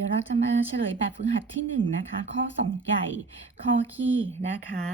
ดี๋ยวเราจะมาเฉลยแบบฝึกหัดที่1นะคะ ข้อ 2 ใหญ่ ข้อคี่นะคะ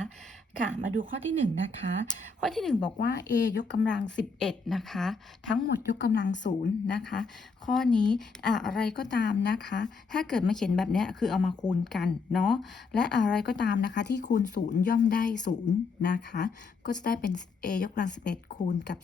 ค่ะ มาดูข้อที่ 1 นะคะ ข้อที่ 1 บอกว่า a ยกกำลัง 11 นะคะ ทั้งหมดยกกำลัง0นะคะ ข้อนี้อะไรก็ตามนะคะ ถ้าเกิดมาเขียนแบบนี้คือเอามาคูณกันเนาะ และอะไรก็ตามนะคะที่คูณ 0 ย่อมได้0นะคะ ก็จะได้เป็น a ยกกำลัง 11 คูณกับ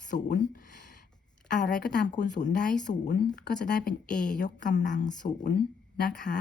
0อะไรก็ตามคูณ 0 ได้ 0 ก็จะได้เป็น a ยกกำลัง 0 นะคะ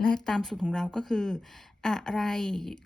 และตามสูตรของเราก็คือ อะไร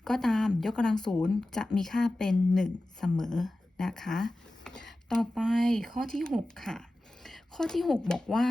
ก็ตามยกกำลัง0จะมีค่าเป็น 1 เสมอนะคะ ต่อไปข้อที่ 6 ค่ะ ข้อที่ 6 บอกว่า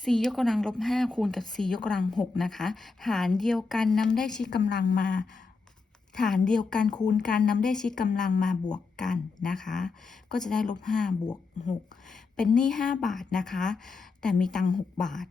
c ยกกำลังลบ5คูณกับ c ยกกำลัง 6 นะคะ ฐานเดียวกันนำได้ชี้กำลังมาฐานเดียวกันคูณกันนำได้ชี้กำลังมาบวกกันนะคะ ก็จะได้ลบ5บวก 6 เป็นหนี้5บาทนะคะ แต่มีตังค์6บาท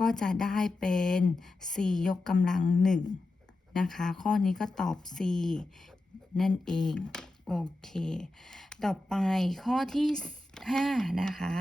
ก็จะได้เป็น c ยกกำลัง1นะคะ ข้อนี้ก็ตอบ c นั่นเอง โอเค ต่อไปข้อที่ 5 นะคะ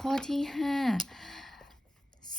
ข้อที่ 5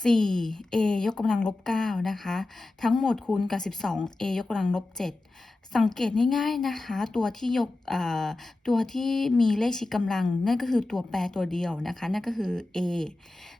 4 a ยกกำลังลบ9นะคะ ทั้งหมดคูณกับ 12 a ยกกำลังลบ7สังเกตง่ายๆนะคะ ตัวที่ยกตัวที่มีเลขชี้กำลัง นั่นก็คือตัวแปรตัวเดียวนะคะ นั่นก็คือ a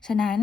ฉะนั้น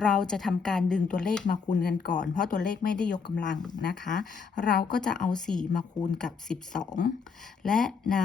เราจะทำการดึงตัวเลขมาคูณกันก่อน เพราะตัวเลขไม่ได้ยกกำลังนะคะ เราก็จะเอา 4 มาคูณกับ 12 และน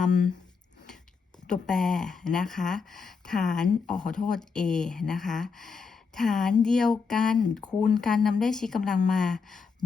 ำตัวแปรนะคะ ฐานออขอโทษ a นะคะ ฐานเดียวกัน คูณกันนำได้ชี้กำลังมา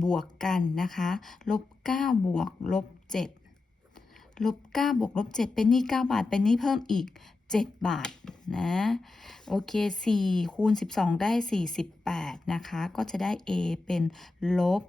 บวกกันนะคะลบ9บวกลบ7ลบ9บวกลบ7เป็นหนี้9บาท เป็นหนี้เพิ่มอีก 7 บาทนะ โอเค 4 คูณ 12 ได้ 48 นะคะ ก็จะได้ a เป็นลบ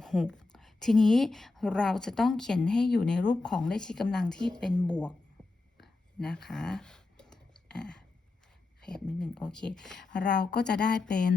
16 ทีนี้เราจะต้องเขียนให้อยู่ในรูปของเลขชี้กำลังที่เป็นบวกนะคะอะ ขยับนิดหนึ่งโอเค เราก็จะได้เป็น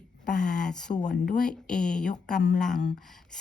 48 ส่วนด้วย a ยกกำลัง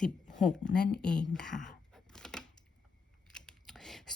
16 นั่นเองค่ะ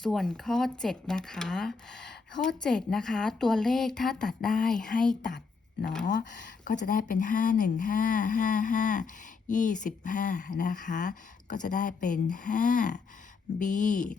ส่วนข้อ 7 นะคะ ข้อ 7 นะคะ ตัวเลขถ้าตัดได้ให้ตัดเนาะ ก็จะได้เป็น 5 1 5 5 5 25 นะคะ ก็จะได้เป็น 5 b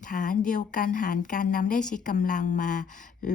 ฐานเดียวกันหารกันนำได้ชี้กำลังมา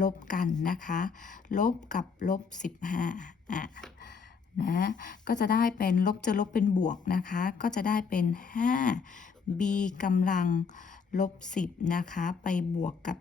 ลบกันนะคะ ลบกับลบ 15อะนะก็จะได้เป็นลบจะลบเป็นบวกนะคะ ก็จะได้เป็น 5 b กำลังลบ 10 นะคะ ไปบวกกับ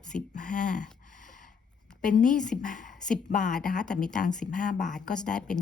15 เป็นหนี้10 10 บาทนะคะ แต่มีตังค์15 บาทก็จะได้เป็น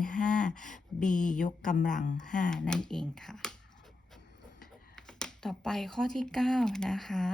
5 b ยกกำลัง 5 นั่นเอง ไปข้อที่ 9 นะคะ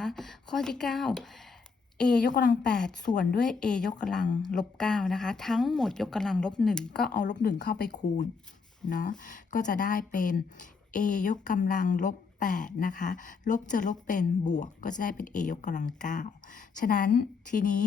ข้อที่ 9 a ยกกำลัง 8 ส่วนด้วย a ยกกำลังลบ9นะคะ ทั้งหมดยกกำลังลบ1ก็เอาลบ1เข้าไปคูณเนาะก็จะได้เป็น a ยกกำลังลบ8นะคะ ลบจะลบเป็นบวก ก็จะได้เป็น a ยกกำลัง 9 ฉะนั้นทีนี้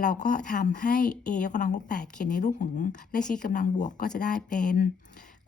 เราก็ทำให้ a ยกกำลังลบ8เขียนในรูปของเลขชี้กำลังบวกก็จะได้เป็น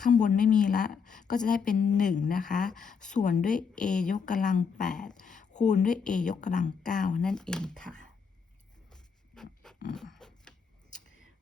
ข้างบนไม่มีละ ก็จะได้เป็น 1 นะคะ ส่วนด้วย a ยกกำลัง 8 คูณด้วย a ยกกำลัง 9 นั่นเองค่ะ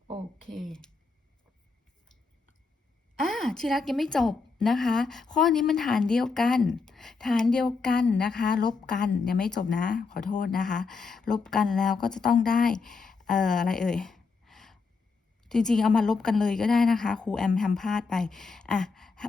โอเคอ่าที่รักยังไม่จบนะคะ ข้อนี้มันฐานเดียวกัน ฐานเดียวกันนะคะ ลบกันยังไม่จบนะ ขอโทษนะคะ ลบกันแล้วก็จะต้องได้ เอ่ออะไรเอ่ย จริงๆ เอามาลบกันเลยก็ได้นะคะครูแอมทำพลาดไป อะ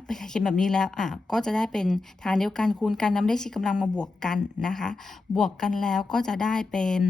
ไปเขียนแบบนี้แล้วอะก็จะได้เป็นฐานเดียวกันคูณกันนำได้ชี้กำลังมาบวกกันนะคะ บวกกันแล้วก็จะได้เป็น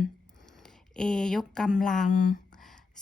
a ยกกำลัง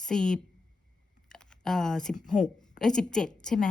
10เอ่อ16เอ้ย17 ใช่ไหม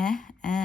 อ่า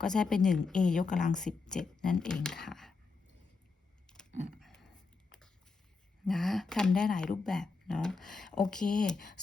ก็จะเป็น 1 a ยกกำลัง 17 นั่นเองค่ะนะ ทำได้หลายรูปแบบเนาะโอเค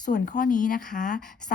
ส่วนข้อนี้นะคะ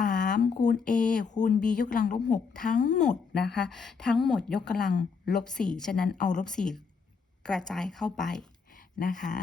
3คูณ a คูณ b ยกกำลังลบ6ทั้งหมดนะคะ ทั้งหมดยกกำลังลบ4ฉะนั้นเอาลบ4กระจายเข้าไปนะคะ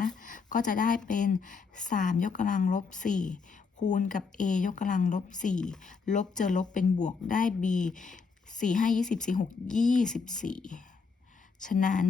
ก็จะได้เป็น 3 ยกกำลังลบ4คูณกับ a ยกกำลังลบ4ลบเจอลบเป็นบวกได้ b 4 5 20 4 6 24 ฉะนั้น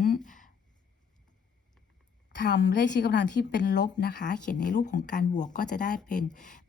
ทำเลขชี้กำลังที่เป็นลบนะคะ เขียนในรูปของการบวกก็จะได้เป็น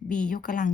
b ยกกำลัง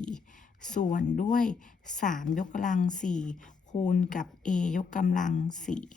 24 ส่วนด้วย 3 ยกกำลัง 4 คูณกับ a ยกกำลัง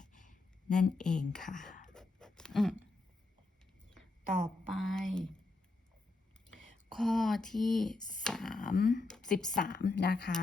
4 นั่นเองค่ะอืมต่อไป ข้อที่ 3 13 นะคะ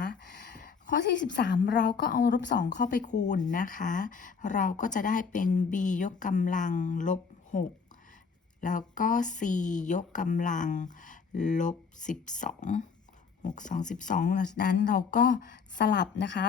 ข้อที่ 13 เราก็เอาลบ2เข้าไปคูณนะคะ เราก็จะได้เป็น b ยกกำลังลบ 6 แล้วก็ c ยกกำลังลบ 12 6 2 12หลังจากนั้นเราก็สลับนะคะ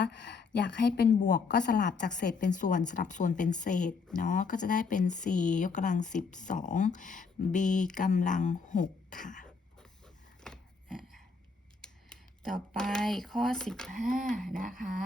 อยากให้เป็นบวกก็สลับจากเศษเป็นส่วนสลับส่วนเป็นเศษเนาะก็จะได้เป็น c ยกกำลัง 12 b กำลัง 6 ค่ะ ต่อไปข้อ 15 นะคะ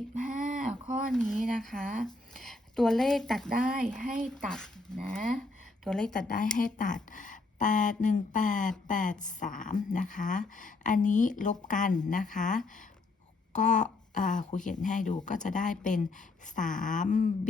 15 ข้อนี้นะคะ ตัวเลขตัดได้ให้ตัดนะ ตัวเลขตัดได้ให้ตัด 8 1 8 8 3 นะคะ อันนี้ลบกันนะคะ ก็ครูเขียนให้ดูก็จะได้เป็น 3b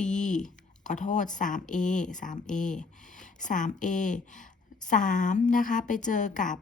ขอโทษ 3a 3a 3a 3นะคะ ไปเจอกับ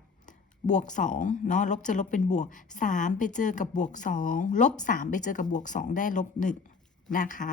บวก2เนาะ ลบจอลบเป็นบวก 3 ไปเจอกับบวก 2 ลบ 3 ไปเจอกับบวก 2 ได้ลบ 1 นะคะ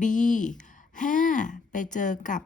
b 5 ไปเจอกับ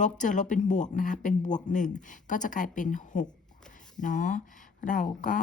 ลบเจอลบเป็นบวกนะคะ เป็นบวก 1 ก็จะกลายเป็น 6 เนาะ เราก็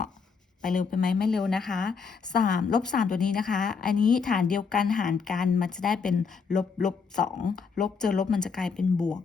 ไปเร็วไปไหมไม่เร็วนะคะ3ลบ3ตัวนี้นะคะ อันนี้ฐานเดียวกันหารกันมันจะได้เป็นลบลบ2ลบเจอลบมันจะกลายเป็นบวก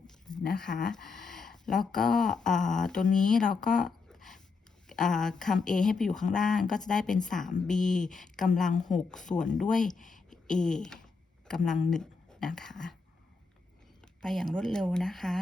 นะคะ แล้วก็ตัวนี้เราก็คำ a ให้ไปอยู่ข้างล่างก็จะได้เป็น 3b กำลัง 6 ส่วนด้วย a กำลัง1นะคะ ไปอย่างรวดเร็วนะคะ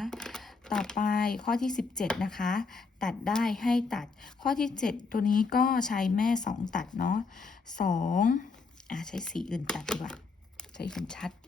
ต่อไปข้อที่ 17 นะคะ ตัดได้ให้ตัด ข้อที่ 7 ตัวนี้ก็ใช้แม่ 2 ตัดเนาะ2อะใช้สีอื่นตัดดีกว่า ใช้เห็นชัด2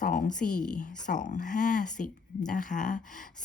2 4 2 5 10นะคะ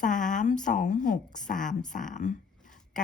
3 2 6 3 3 9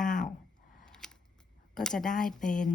ก็จะได้เป็น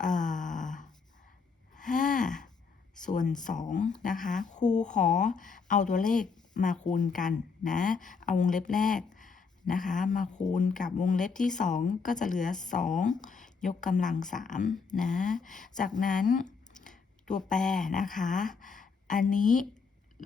เอ่อ5ส่วน2นะคะครูขอเอาตัวเลขมาคูณกันนะเอาวงเล็บแรกนะคะมาคูณกับวงเล็บที่ 2 ก็จะเหลือ 2 ยกกำลัง3นะจากนั้นตัวแปรนะคะ อันนี้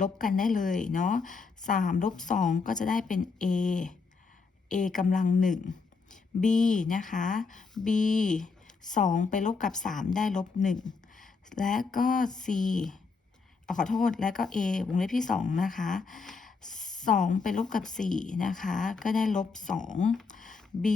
ลบกันได้เลยเนาะ3ลบ2ก็จะได้เป็น a a กำลัง 1 b นะคะ b 2 ไปลบกับ 3 ได้ลบ 1 และก็ c อขอโทษ แล้วก็ a วงเล็บที่ 2 นะคะ 2 ไปลบกับ 4 นะคะ ก็ได้ลบ 2 b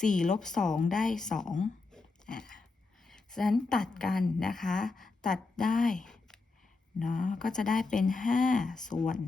4ลบ 2 ได้2อะฉะนั้นตัดกันนะคะ ตัดได้เนาะก็จะได้เป็น 5 ส่วน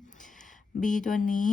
3 b ตัวนี้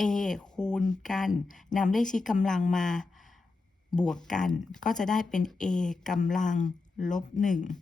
a คูณกันนำเลขชี้กำลังมา บวกกันก็จะได้เป็น a กำลังลบ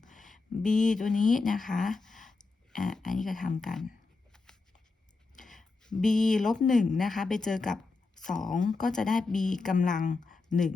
1 b ตัวนี้นะคะอะอันนี้ก็ทำกัน b ลบ1นะคะ ไปเจอกับ 2 ก็จะได้ b กำลัง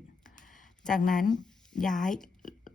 1 จากนั้นย้าย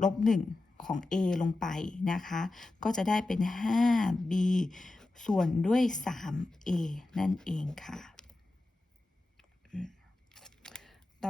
ลบ 1 ของ a ลงไปนะคะ ก็จะได้เป็น 5b ส่วนด้วย 3a นั่นเองค่ะ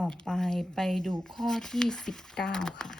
ต่อไปไปดูข้อที่19ค่ะ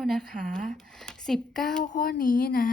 19นะคะ19ข้อนี้นะ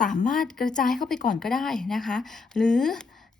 สามารถกระจายเข้าไปก่อนก็ได้นะคะ หรือ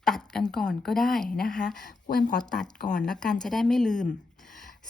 ตัดกันก่อนก็ได้นะคะครูเอมขอตัดก่อนแล้วกันจะได้ไม่ลืม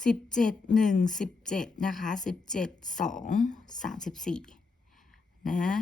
17 1 17 นะคะ 17 2 34 นะ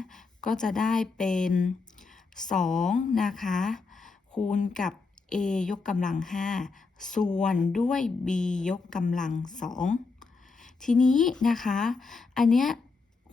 ก็จะได้เป็น 2 นะคะ คูณกับ a ยกกำลัง 5 ส่วนด้วย b ยกกำลัง 2 ทีนี้นะคะ อันเนี้ย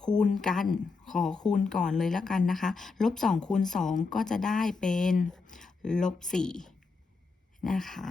คูณกัน ขอคูณก่อนเลยแล้วกันนะคะ ลบ 2 คูณ 2 ก็จะได้เป็น ลบ 4 นะคะ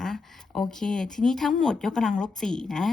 โอเค ทีนี้ทั้งหมดยกกำลังลบ4นะ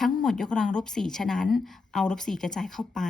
ทั้งหมดยกกำลังลบ4ฉะนั้น เอาลบ4กระจายเข้าไป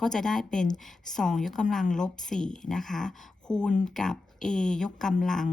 ก็จะได้เป็น 2 ยกกำลังลบ4นะคะคูณกับ a ยกกำลัง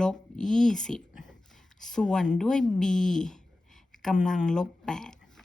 ลบ 20 ส่วนด้วย b กำลังลบ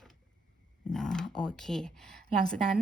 8เนาะโอเค หลังจากนั้น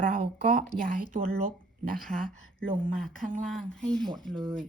เราก็ย้ายตัวลบนะคะ ลงมาข้างล่างให้หมดเลย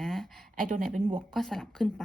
นะไอตัวไหนเป็นบวกก็สลับขึ้นไป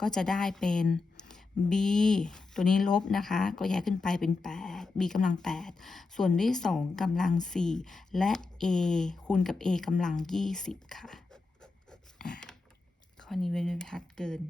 ก็จะได้เป็น b ตัวนี้ลบนะคะ ก็ย้ายขึ้นไปเป็น 8 b กำลัง 8 ส่วนด้วย 2กำลัง 4 และ a คูณกับ a กำลัง 20 ค่ะอะข้อนี้เป็นบรรทัดเกิน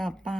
ต่อไป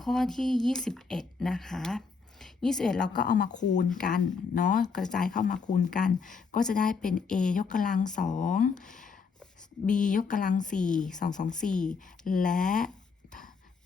ข้อที่ 21 นะคะ21 เราก็เอามาคูณกันเนาะกระจายเข้ามาคูณกัน ก็จะได้เป็น a ยกกำลัง2 b ยกกำลัง4 2 2 4และ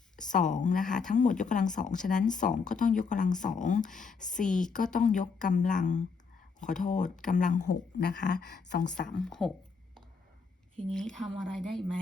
2นะคะทั้งหมดยกกำลัง2ฉะนั้น2ก็ต้องยกกำลัง2 c ก็ต้องยกกำลังขอโทษกำลัง6นะคะ2 3 6ทีนี้ทำอะไรได้ไหม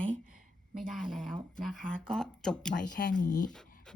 ไม่ได้แล้วนะคะ ก็จบไว้แค่นี้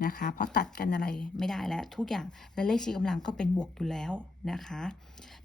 นะคะ เพราะตัดกันอะไรไม่ได้แล้ว ทุกอย่างและเลขชี้กำลังก็เป็นบวกอยู่แล้วนะคะ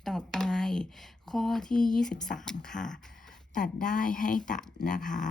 ต่อไปข้อที่ 23 ค่ะ ตัดได้ให้ตัดนะคะ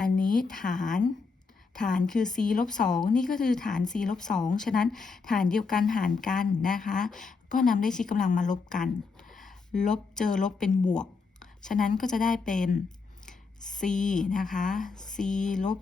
อันนี้ฐานฐานคือ c ลบ2นี่ก็คือฐาน c ลบ2ฉะนั้นฐานเดียวกันหารกันนะคะ ก็นำเลขชี้กำลังมาลบกัน ลบเจอลบเป็นบวก ฉะนั้นก็จะได้เป็น c นะคะ c ลบ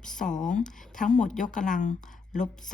2ทั้งหมดยกกำลังลบ2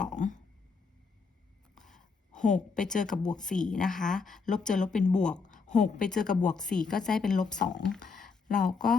6 ไปเจอกับบวก 4 นะคะ ลบเจอลบเป็นบวก 6 ไปเจอกับบวก 4 ก็จะได้เป็นลบ 2 เราก็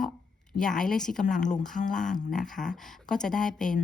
ย้ายเลขชี้กำลังลงข้างล่างนะคะ ก็จะได้เป็น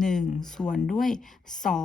1 ส่วนด้วย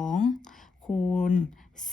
2 คูณ c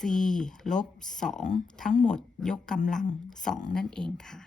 ลบ 2 ทั้งหมดยกกำลัง 2 นั่นเองค่ะ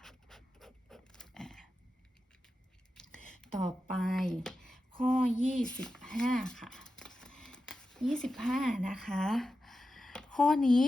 ต่อไปข้อ 25 ค่ะ 25 นะคะ ข้อนี้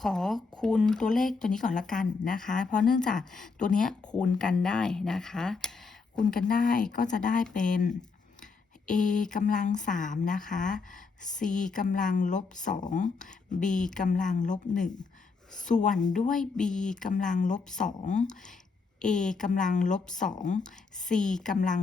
ขอคูณตัวเลขตัวนี้ก่อนละกันนะคะ เพราะเนื่องจากตัวเนี้ยคูณกันได้นะคะ คูณกันได้ก็จะได้เป็น a กำลัง3นะคะ c กำลังลบ2 b กำลังลบ1ส่วนด้วย b กำลังลบ2 a กำลังลบ2 c กำลัง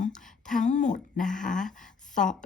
2ทั้งหมดนะคะ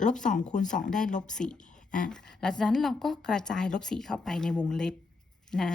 ลบ2คูณ2ได้ลบ4อะหลังจากนั้นเราก็กระจายลบ4เข้าไปในวงเล็บ นะ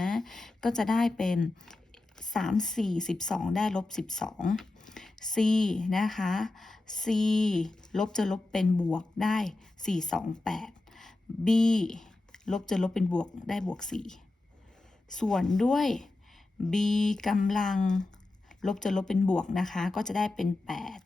ก็จะได้เป็น3 4 12ได้ลบ12 c นะคะ c ลบจอลบเป็นบวกได้4 2 8 b ลบจอลบเป็นบวกได้บวก4ส่วนด้วย b กำลัง ลบจอลบเป็นบวกนะคะ ก็จะได้เป็น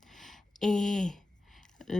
8 a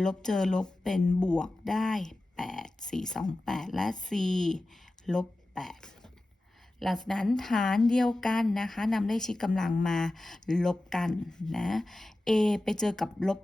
ลบเจอลบเป็นบวกได้8 4 2 8และ c ลบ8 หลังจากนั้นฐานเดียวกันนะคะนำเลขชี้กำลังมาลบกันนะ a ไปเจอกับลบ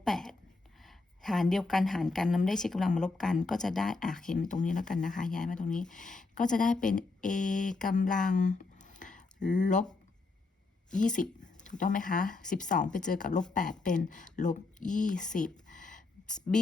8ฐานเดียวกันหารกันนำเลขชี้กำลังมาลบกัน ก็จะได้อะเขียนตรงนี้แล้วกันนะคะ ย้ายมาตรงนี้ ก็จะได้เป็น a กำลังลบ20 ถูกต้องไหมคะ 12 ไปเจอกับลบ8เป็นลบ20 b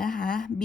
นะคะ b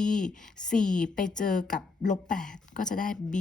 4 ไปเจอกับลบ8ก็จะได้ b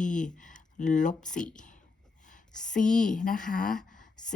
ลบ4 c นะคะ c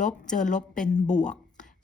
ลบเจอลบเป็นบวก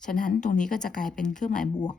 ฉะนั้นตรงนี้ก็จะกลายเป็นเครื่องหมายบวก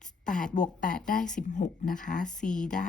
8 บวก 8 ได้ 16 นะคะ c ได้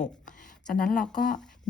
16 จากนั้นเราก็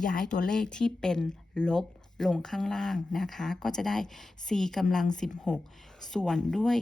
ย้ายตัวเลขที่เป็นลบลงข้างล่างนะคะ ก็จะได้ c กำลัง 16 ส่วนด้วย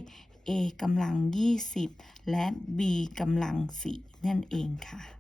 a กำลัง 20 และ b กำลัง 4 นั่นเองค่ะ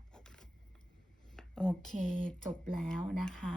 โอเคจบแล้วนะคะ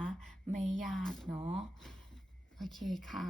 ไม่ยากเนาะโอเคค่ะ